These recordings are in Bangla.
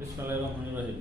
বিসমাল্লাহ রহমান রাহিম।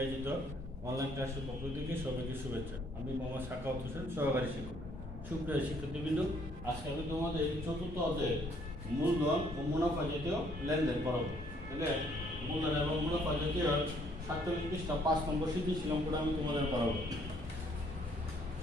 আয়োজিত অনলাইন ক্লাসের পক্ষ থেকে সবাইকে শুভেচ্ছা। আমি মোহাম্মদ সাকাউত হোসেন, সহকারী শিক্ষক। সুপ্রিয় শিক্ষার্থীবৃন্দ, আজকে আমি তোমাদের চতুর্থ মূলধন ও মুনাফা জাতীয় লেনদেন করাবো তাহলে মূলধন এবং মুনাফা জাতীয় সাতচল্লিশ পৃষ্ঠা পাঁচ নম্বর ছিল করে আমি তোমাদের করাবো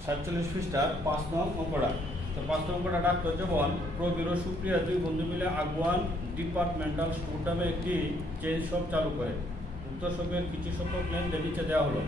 সাতচল্লিশ পৃষ্ঠার পাঁচ নং অঙ্কটা। তো পাঁচ নং অঙ্কটা ডাক্তার যেমন প্রবীর সুপ্রিয়া দুই বন্ধু মিলে আগুয়ান ডিপার্টমেন্টাল স্টোর নামে একটি চেইন শপ চালু করে। উক্ত শপের কিছু সংখ্যক লেনদেন নিচে দেওয়া হলো।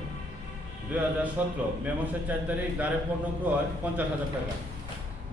দুই হাজার সতেরো, মে মাসের চার তারিখ দাঁড়ে পণ্য ক্রয় পঞ্চাশ হাজার টাকা।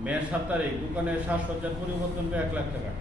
মে সাত তারিখ দোকানের সাজসজ্জার পরিবর্তন ব্যয় এক লাখ টাকা।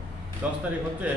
দশ তারিখ হচ্ছে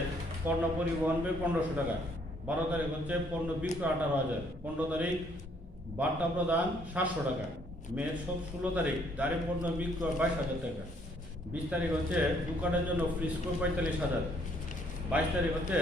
পণ্য পরিবহন ব্যয় পনেরোশো টাকা। বারো তারিখ হচ্ছে পণ্য বিক্রয় আঠারো হাজার। পনেরো তারিখ বার্তা প্রদান সাতশো টাকা। মে ষোলো তারিখ দাঁড়ে পণ্য বিক্রয় বাইশ হাজার টাকা। বিশ তারিখ হচ্ছে দোকানের জন্য ফ্রিস্কো পঁয়তাল্লিশ হাজার। বাইশ তারিখ হচ্ছে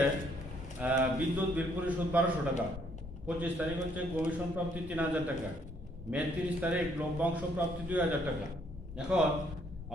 বিদ্যুৎ বিল পরিশোধ বারোশো টাকা। পঁচিশ তারিখ হচ্ছে কমিশন প্রাপ্তি তিন হাজার টাকা। মে তিরিশ তারিখ লভ্যাংশ প্রাপ্তি দুই হাজার টাকা। এখন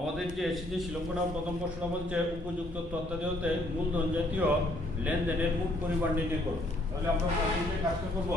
আমাদের যে এসেছে শিলঙ্কটা প্রথম প্রশ্ন বলছে, উপযুক্ত তথ্যাদিহতে মূলধন জাতীয় লেনদেনের মোট পরিমাণ নির্ণয় করো তাহলে আমরা কাজটা করব,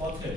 হচ্ছে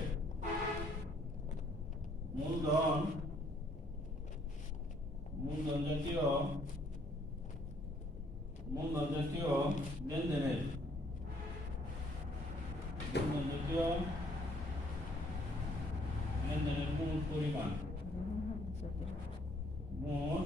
মূলধন মূলধন জাতীয় মূলধন জাতীয় লেনদেনের, মূলধন জাতীয় লেনদেনের মূল পরিমাণ, মোট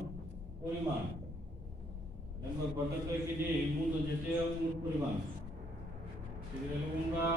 পরিমাণ। আমরা গতকাল কি দিই মূলধন জাতীয় মূল পরিমাণ। সেগুলো আমরা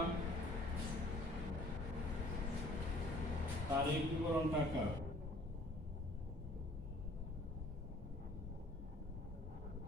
তারিখ বিবরণ টাকা।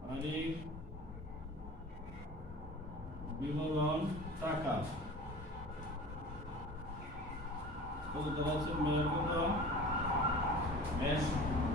তারিখ বিবরণ টাকা।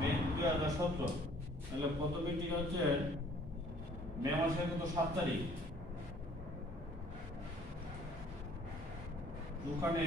মেয়ের হাজার তাহলে হচ্ছে মে মাসের সাত তারিখ। দোকানে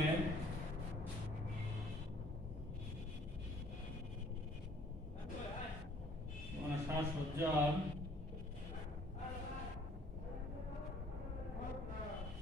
সাজসজ্জার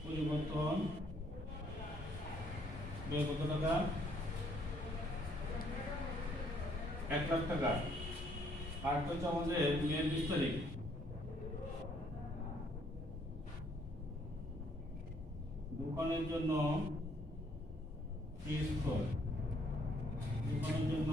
পরিবর্তন ব্যয় কত টাকা এক লাখ টাকা। আর হচ্ছে আমাদের মে বিশ তারিখ। দোকানের জন্য দোকানের জন্য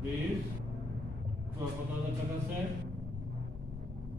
ক্রয় কত আছে?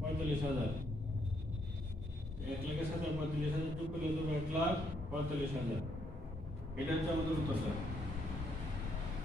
পঁয়তাল্লিশ হাজার। এক লাখের সাথে পঁয়তাল্লিশ হাজার যোগ করলে এক লাখ পঁয়তাল্লিশ হাজার। এটা হচ্ছে আমাদের উত্তরটা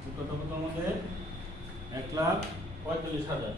উত্তরটা কত আমাদের? এক লাখ পঁয়তাল্লিশ হাজার।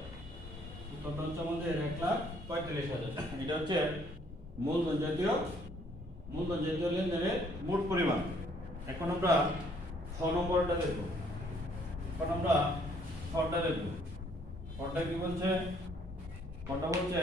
উত্তরটা হচ্ছে এক লাখ পঁয়তাল্লিশ হাজার। এটা হচ্ছে মূলধন জাতীয় মূলধন জাতীয় লেনদেনের মোট পরিমাণ। এখন আমরা ছ নম্বরটা দেখব। এখন আমরা ছটা দেখব। ছটা কি বলছে? কটা বলছে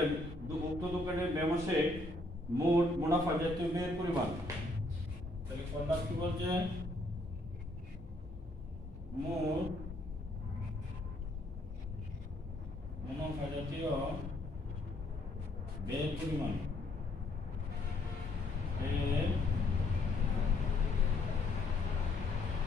উক্ত দোকানের ব্যবসে মোট মুনাফা জাতীয় ব্যয়ের পরিমাণ। তাহলে কটা কি বলছে? মোট মুনাফা জাতীয় ব্যয়ের পরিমাণ ব্যয়ের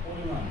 পরিমাণ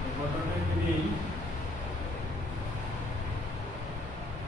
তো ঘটনাটা কি দিই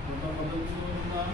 প্রথম কথা কি বলছিলাম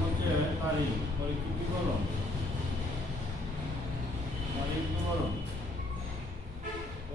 হচ্ছে পরে।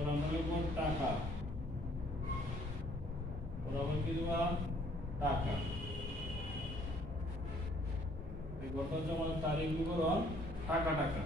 আমরা লিখব টাকা। ওর আবার কি টাকা। এই গত হচ্ছে আমাদের তারিখ বিবরণ টাকা টাকা।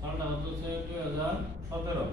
সালটা হচ্ছে দুই হাজার সতেরো।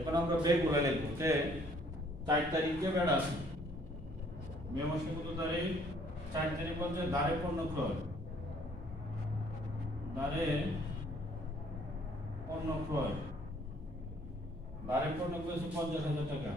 এখন আমরা বেগুলো যে চার তারিখে বেড়া আছে মে মাসে কত তারিখ, চার তারিখ বলছে দাঁড়ে পণ্য ক্রয় দাঁড়ে পণ্য ক্রয় দাঁড়ে পণ্য ক্রয় হচ্ছে পঞ্চাশ হাজার টাকা।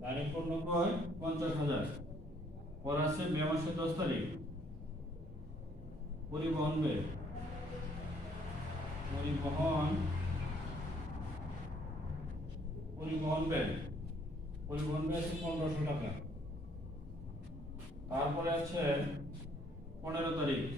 দাঁড়ে পণ্য ক্রয় পঞ্চাশ হাজার। পর আছে মে মাসের দশ তারিখ। পরিবহন ব্যয় পরিবহন পরিবহন ব্যয় পরিবহন ব্যয় আছে পনেরোশো টাকা। তারপরে আছে পনেরো তারিখ।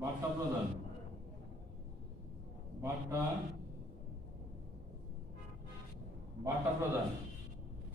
বার্তা প্রদান। বার্তা। বার্তা প্রদান।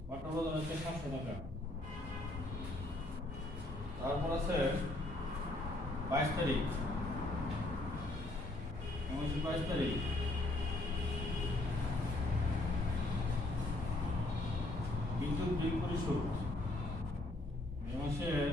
বার্তা প্রদান হচ্ছে সাতশো টাকা। তারপর আছে বাইশ তারিখ। বাইশ তারিখ? বিদ্যুৎ বিল পরিশোধ এই মাসের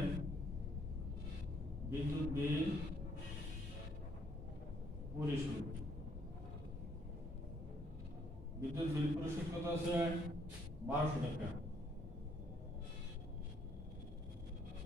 বিদ্যুৎ বিল পরিশোধ। বিদ্যুৎ বিল পরিশোধ কত আছে? বারোশো টাকা।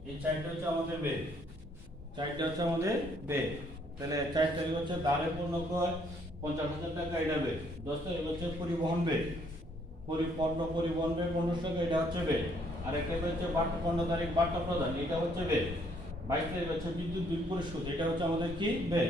এই চারটা হচ্ছে আমাদের বে চারটা হচ্ছে আমাদের বে তাহলে চার তারিখ হচ্ছে দাঁড়ে পণ্য ক্রয় পঞ্চাশ হাজার টাকা এটা বে দশ তারিখ হচ্ছে পরিবহন বে পরিপূর্ণ পরিবহন বে পনেরোশো টাকা, এটা হচ্ছে বে আর একটা হচ্ছে বার্তা পনেরো তারিখ বার্তা প্রদান, এটা হচ্ছে বে বাইশ তারিখ হচ্ছে বিদ্যুৎ বিল পরিশোধ এটা হচ্ছে আমাদের কি? বে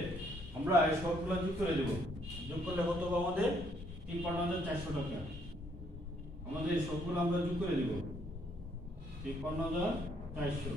আমরা এই সবগুলো যোগ করে দেবো। যোগ করলে কত আমাদের? তিপ্পান্ন হাজার চারশো টাকা। আমাদের সবগুলো আমরা যোগ করে দেবো। তিপ্পান্ন হাজার চারশো।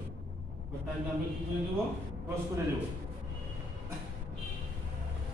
তাই আমরা কি করে দেবো? ক্রস করে দেবো।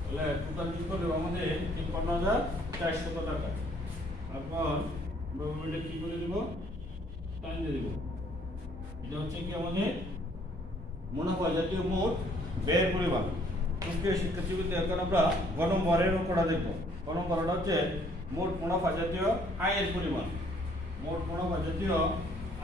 তাহলে টোটাল কি করে আমাদের তিপ্পান্ন হাজার চারশো টাকা। তারপর আমরা কি করে দেবো? টাইম দিয়ে দেবো। এটা হচ্ছে কি আমাদের মুনাফা জাতীয় মোট ব্যয়ের পরিমাণ। সুপ্রিয় শিক্ষার্থীবৃন্দ এখন আমরা গ নম্বরের উপরটা দেখব গ নম্বরটা হচ্ছে মোট মুনাফা জাতীয় আয়ের পরিমাণ। মোট মুনাফা জাতীয়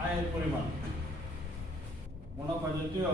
আয়ের পরিমাণ। মুনাফা জাতীয়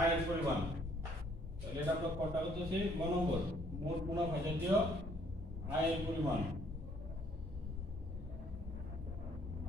আয়ের পরিমাণ। তাহলে এটা আমরা কটা করতেছি? গ নম্বর। মোট মুনাফা জাতীয় আয়ের পরিমাণ।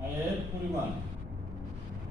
আয়ের পরিমাণ।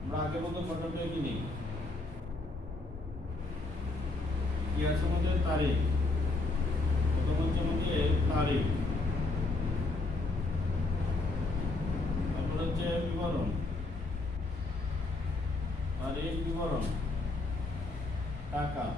আমরা আগের মতো কটা পেয়ে কিনি কি আছে আমাদের তারিখ। প্রথম হচ্ছে আমাদের তারিখ। তারপর হচ্ছে বিবরণ। তারিখ, বিবরণ। টাকা।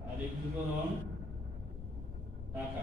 তারিখ, বিবরণ। টাকা।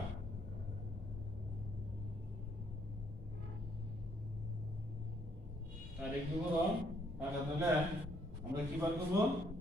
তারিখ, বিবরণ। টাকা, তাহলে আমরা কি বার করব?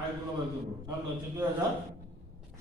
আয়গুলো বার করব। তাহলে হচ্ছে দুই হাজার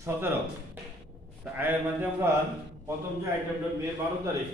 সতেরো। আয়ের মধ্যে আমরা প্রথম যে আইটেমটা মে বারো তারিখ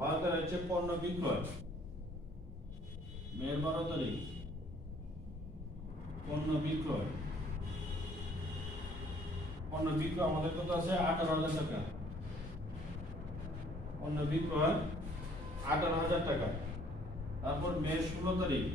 বারো তারিখ হচ্ছে পণ্য বিক্রয়। মেয়ের বারো তারিখ, পণ্য বিক্রয়। পণ্য বিক্রয় আমাদের কত আছে? আঠারো হাজার টাকা। পণ্য বিক্রয় আঠারো হাজার টাকা। তারপর মে ষোলো তারিখ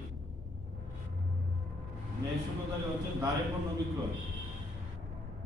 ষোলো হচ্ছে দাঁড়ে পণ্য বিক্রয়।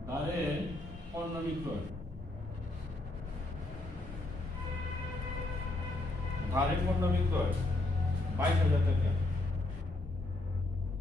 দাঁড়ে পণ্য বিক্রয়। ধারে পণ্য বিক্রয়, বাইশ হাজার টাকা।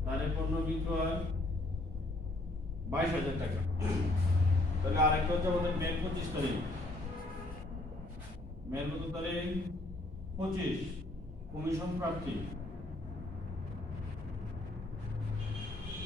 ধারে পণ্য বিক্রয়, বাইশ হাজার টাকা। তাহলে আরেকটা হচ্ছে আমাদের মে পঁচিশ তারিখ। মের কত তারিখ পঁচিশ, কমিশন প্রার্থী।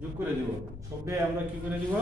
যোগ করে দিব। সবটাই আমরা কি করে দিব?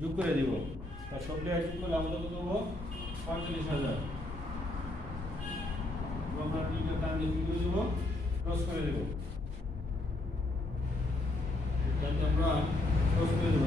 যোগ করে দিব। আর সবটাই যোগ করলে আমরা কত পাবো পঁয়তাল্লিশ হাজার। কি করে দিব? ক্রস করে আমরা করে দিব।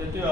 জাতীয়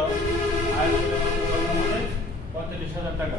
পঁয়তাল্লিশ হাজার টাকা।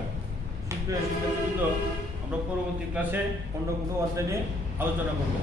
আমরা পরবর্তী ক্লাসে অন্য কোনো অধ্যায় নিয়ে আলোচনা করব।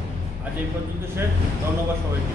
আজ এই পর্যন্ত শেষ। ধন্যবাদ সবাইকে।